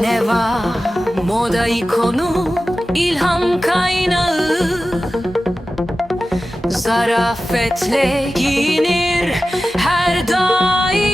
Neva moda ikonu ilham kaynağı. Zarafetle giyinir her daim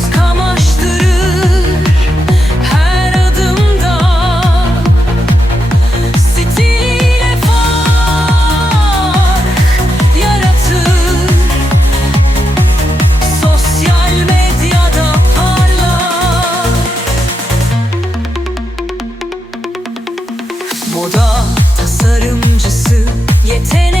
Yetenek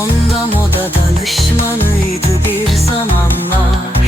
Sonda moda danışmanıydı bir zamanlar.